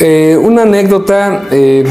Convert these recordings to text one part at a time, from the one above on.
Eh, una anécdota, eh,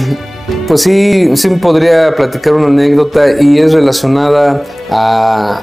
pues sí, sí podría platicar una anécdota y es relacionada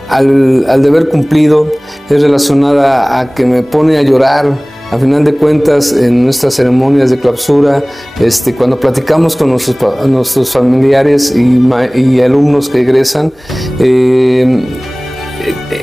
al, al, deber cumplido, es relacionada a que me pone a llorar. A final de cuentas, en nuestras ceremonias de clausura, este, cuando platicamos con nuestros, familiares y, y, alumnos que egresan, eh,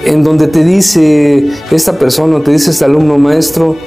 en donde te dice esta persona, te dice este alumno maestro,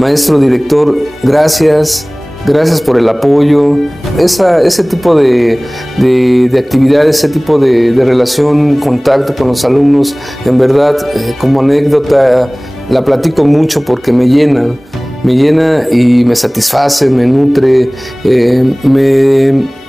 maestro director, gracias, gracias por el apoyo, ese tipo de, de, ese tipo de, relación, contacto con los alumnos, en verdad, eh, como anécdota, la platico mucho porque me llena, me llena y me satisface, me nutre, eh, me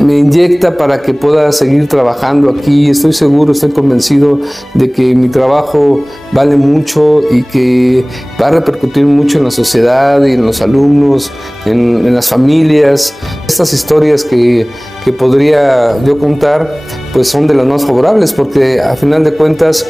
me inyecta para que pueda seguir trabajando aquí. Estoy seguro, estoy convencido de que mi trabajo vale mucho y que va a repercutir mucho en la sociedad y en los alumnos, en, las familias. Estas historias que, que podría yo contar, pues son de las más favorables, porque a final de cuentas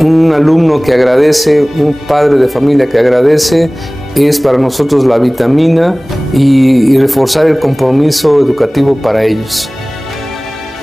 un alumno que agradece, un padre de familia que agradece, es para nosotros la vitamina y, reforzar el compromiso educativo para ellos.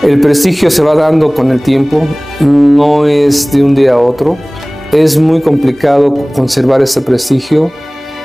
El prestigio se va dando con el tiempo, no es de un día a otro. Es muy complicado conservar ese prestigio.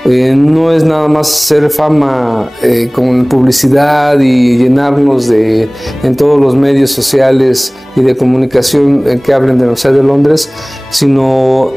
Eh, no es nada más ser fama eh, con publicidad y llenarnos de, en todos los medios sociales y de comunicación eh, que hablen de la Universidad de Londres, sino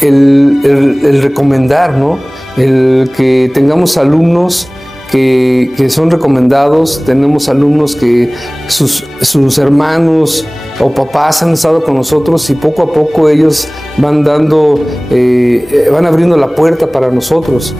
el, el recomendar, ¿no? El que tengamos alumnos que, son recomendados, tenemos alumnos que sus, sus, hermanos o papás han estado con nosotros y poco a poco ellos van dando, eh, van abriendo la puerta para nosotros.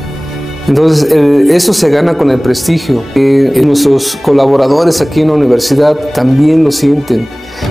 Entonces, eso se gana con el prestigio. Eh, nuestros colaboradores aquí en la universidad también lo sienten.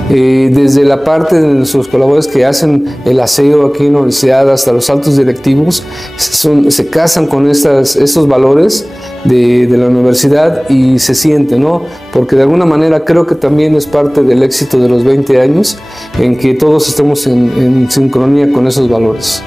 Eh, desde la parte de sus colaboradores que hacen el aseo aquí en la universidad hasta los altos directivos, se casan con estas, estos valores de, la universidad y se sienten, ¿no? Porque de alguna manera creo que también es parte del éxito de los 20 años en que todos estemos en, en sincronía con esos valores.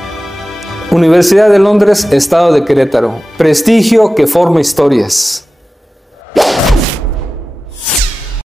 Universidad de Londres, Estado de Querétaro. Prestigio que forma historias.